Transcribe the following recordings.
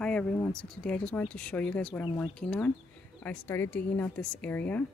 Hi everyone, so today I just wanted to show you guys what I'm working on. I started digging out this area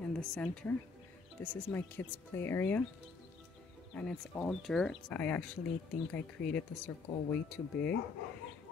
in the center. This is my kids play area and it's all dirt. I actually think I created the circle way too big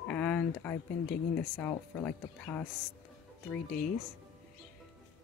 and I've been digging this out for like the past three days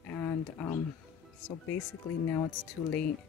and um, so basically now it's too late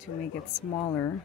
to make it smaller.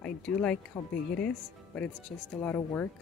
I do like how big it is but it's just a lot of work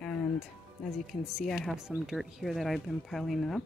and as you can see I have some dirt here that I've been piling up.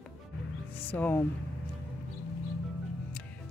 So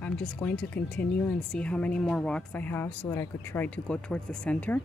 I'm just going to continue and see how many more rocks I have so that I could try to go towards the center.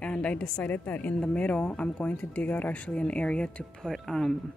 And I decided that in the middle I'm going to dig out actually an area to put um,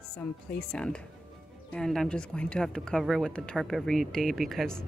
some play sand. And I'm just going to have to cover it with the tarp every day because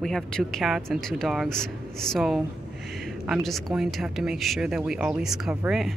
we have two cats and two dogs. So I'm just going to have to make sure that we always cover it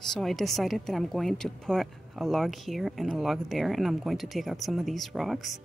So I decided that I'm going to put a log here and a log there and I'm going to take out some of these rocks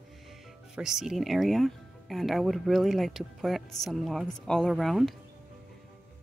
for seating area and I would really like to put some logs all around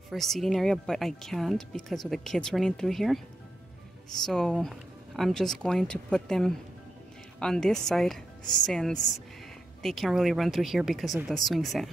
for seating area but I can't because of the kids running through here so I'm just going to put them on this side since they can't really run through here because of the swing set.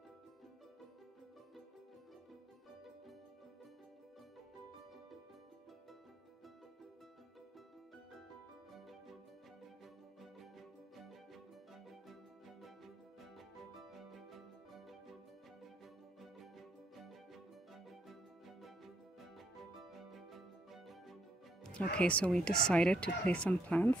Okay, so we decided to place some plants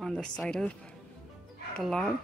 on the side of the log.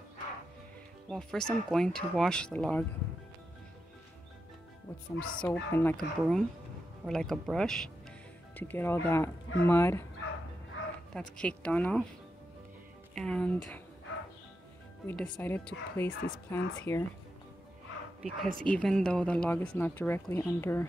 Well, first I'm going to wash the log with some soap and like a broom or like a brush to get all that mud that's caked on off. And we decided to place these plants here because even though the log is not directly under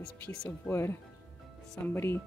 this piece of wood, somebody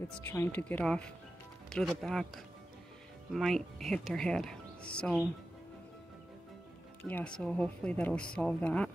that's trying to get off through the back might hit their head. So yeah, so hopefully that'll solve that.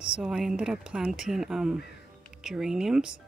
So I ended up planting um, geraniums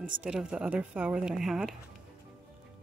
instead of the other flower that I had.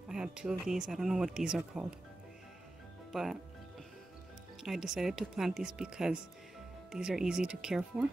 I had two of these. I don't know what these are called. But I decided to plant these because these are easy to care for.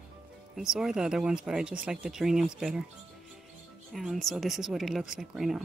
And so are the other ones, but I just like the geraniums better. And so this is what it looks like right now.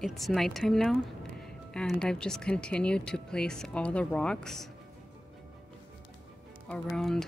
It's nighttime now and I've just continued to place all the rocks around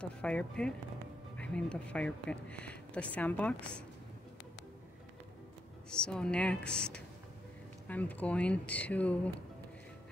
the fire pit. I mean the fire pit the sandbox. So next I'm going to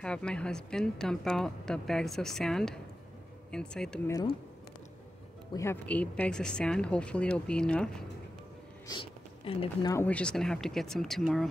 have my husband dump out the bags of sand inside the middle. We have eight bags of sand. Hopefully it'll be enough And if not, we're just gonna have to get some tomorrow.